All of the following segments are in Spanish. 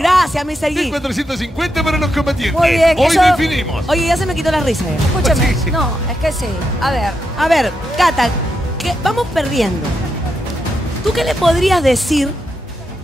Gracias, Mr. G. 1450 para los combatientes. Muy bien, Hoy eso- definimos. Oye, ya se me quitó la risa. ya. Escúchame. Sí, sí. No, es que sí. A ver. A ver, Cata, que vamos perdiendo. ¿Tú qué le podrías decir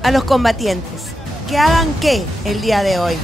a los combatientes? ¿Que hagan qué el día de hoy?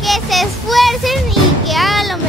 Que se esfuercen y que hagan lo mejor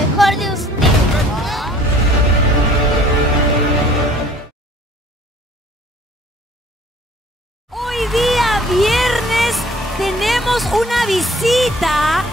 tenemos una visita.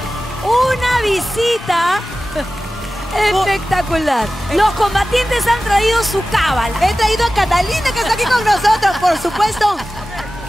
Una visita espectacular. Los combatientes han traído su cábala. He traído a Catalina que está aquí con nosotros, por supuesto.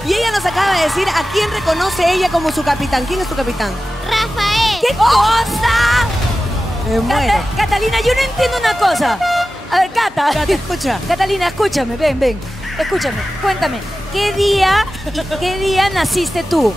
Y ella nos acaba de decir a quién reconoce ella como su capitán. ¿Quién es tu capitán? Rafael. ¡Qué cosa! Me muero. Cata- Catalina, yo no entiendo una cosa. A ver, Cata. Cata, escucha. Catalina, escúchame, ven, ven. Escúchame, cuéntame. ¿Qué día y qué día naciste tú?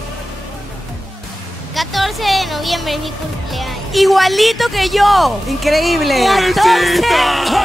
14 de noviembre es mi cumpleaños. Igualito que yo. Increíble. 14 de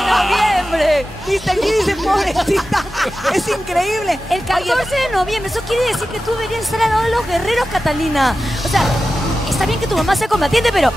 noviembre. Viste, aquí dice pobrecita. Es increíble. El 14 de noviembre, eso quiere decir que tú deberías lado de los guerreros, Catalina. O sea, está bien que tu mamá sea combatiente, pero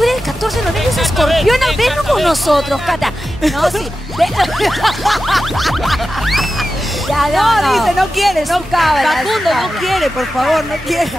tú eres el 14 de noviembre, es escorpiona, venlo con nosotros, Cata. No, sí. ya, No, dice, no quiere, no cábala, Facundo, no quiere, por favor, no quiere.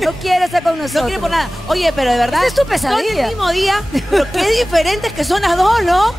No quiere estar con nosotros. No quiere por nada. Oye, pero de verdad. Esa es tu pesadilla. el mismo día, pero qué diferentes que son las dos, ¿no?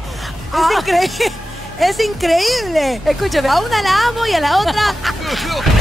Ah. Es increíble. Es increíble. Escúchame. A una la amo y a la otra.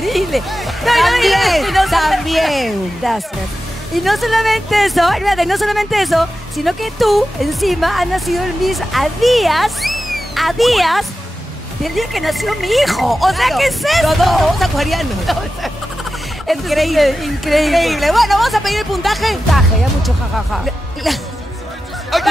¡Qué horrible! No, no, También, también. Gracias. Y no solamente eso, no solamente eso, sino que tú, encima, has nacido el mis a días, a días del día que nació mi hijo. O sea, ¿qué es eso? Los dos somos acuarianos. Increíble, increíble. Increíble. Bueno, vamos a pedir el puntaje. Puntaje, ya mucho jajaja.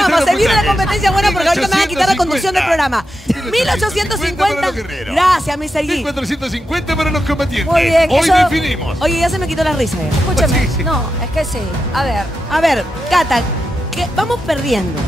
Vamos, se viene la competencia buena porque ahorita me van a quitar la conducción del programa. 1850 para 1850. los guerreros. Gracias, Mr. G. 1450 para los combatientes. Muy bien, Hoy eso- definimos. Oye, ya se me quitó la risa. ya. Escúchame. Sí, sí. No, es que sí. A ver. A ver, Cata, que vamos perdiendo.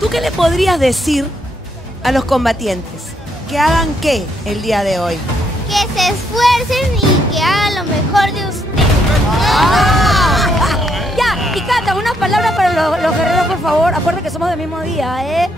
¿Tú qué le podrías decir a los combatientes? ¿Que hagan qué el día de hoy? Que se esfuercen y que hagan lo mejor de ustedes. favor, acuérdate que somos del mismo día, ¿eh?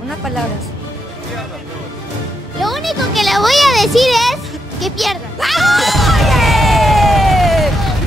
Unas palabras. Lo único que le voy a decir es que pierda. ¡Oye!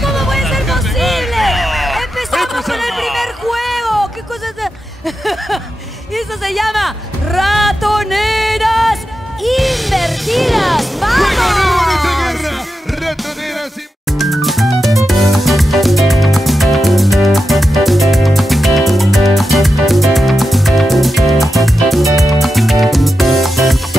¿Cómo puede ser posible? Empezamos con el primer juego. ¿Qué cosa y eso se llama ratonero.